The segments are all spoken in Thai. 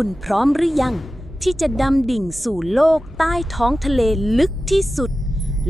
คุณพร้อมหรือยัง ที่จะดำดิ่งสู่โลกใต้ท้องทะเลลึกที่สุด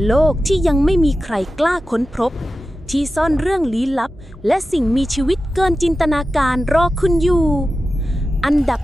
โลกที่ยังไม่มีใครกล้าค้นพบ ที่ซ่อนเรื่องลี้ลับ และสิ่งมีชีวิตเกินจินตนาการรอคุณอยู่ อันดับ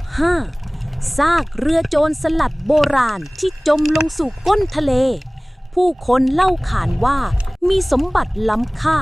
5 ซากเรือโจรสลัดโบราณที่จมลงสู่ก้นทะเล ผู้คนเล่าขานว่ามีสมบัติล้ำค่า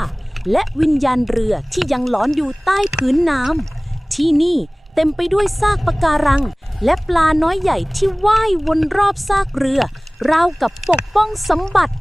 และวิญญาณเรือที่ยังหลอนอยู่ใต้พื้นน้ำที่นี่ เต็มไปด้วยซากปะการัง และปลาน้อยใหญ่ที่ว่ายวนรอบซากเรือ ราวกับปกป้องสมบัติ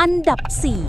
อันดับ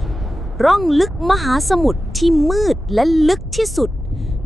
4 ร่องลึกมหาสมุทรที่มืดและลึกที่สุด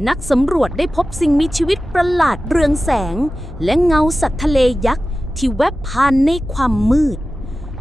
นักสำรวจได้พบสิ่งมีชีวิตประหลาดเรืองแสง และเงาสัตว์ทะเลยักษ์ที่แวบผ่านในความมืด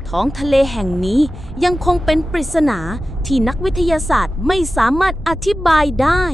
ท้องทะเลแห่งนี้ยังคงเป็นปริศนาที่นักวิทยาศาสตร์ไม่สามารถอธิบายได้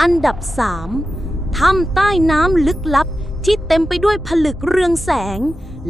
อันดับ 3. ถ้ำใต้น้ำลึกลับ ที่เต็มไปด้วยผลึกเรืองแสง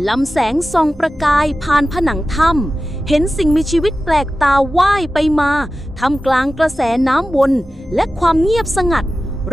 ลำแสงส่องประกายผ่านผนังถ้ำเห็นสิ่งมีชีวิตแปลกตาว่ายไปมาทำกลางกระแสน้ำวนและความเงียบสงัด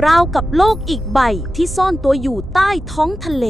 ราวกับโลกอีกใบที่ซ่อนตัวอยู่ใต้ท้องทะเล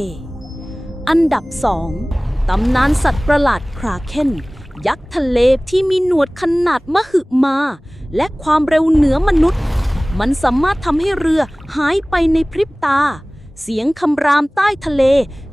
อันดับ2ตำนานสัตว์ประหลาดคราเคนยักษ์ทะเลที่มีหนวดขนาดมหึมา และความเร็วเหนือมนุษย์ มันสามารถทำให้เรือหายไปในพริบตา เสียงคำรามใต้ทะเล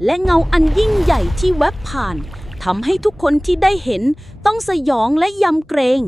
และเงาอันยิ่งใหญ่ที่แวบผ่านทำให้ทุกคนที่ได้เห็นต้องสยองและยำเกรง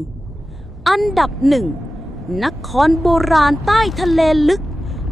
อันดับหนึ่งนครโบราณใต้ทะเลลึก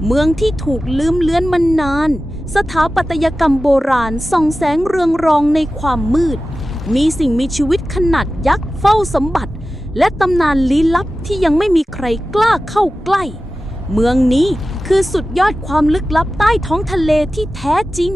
เมืองที่ถูกลืมเลือนมานาน สถาปัตยกรรมโบราณส่องแสงเรืองรองในความมืด มีสิ่งมีชีวิตขนาดยักษ์เฝ้าสมบัติ และตำนานลี้ลับที่ยังไม่มีใครกล้าเข้าใกล้ เมืองนี้คือสุดยอดความลึกลับใต้ท้องทะเลที่แท้จริง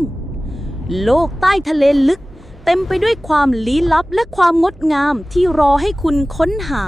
โลกใต้ทะเลลึก เต็มไปด้วยความลี้ลับและความงดงามที่รอให้คุณค้นหา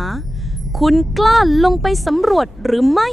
คุณกล้าลงไปสำรวจหรือไม่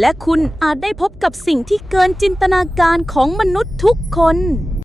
และคุณอาจได้พบกับสิ่งที่เกินจินตนาการของมนุษย์ทุกคน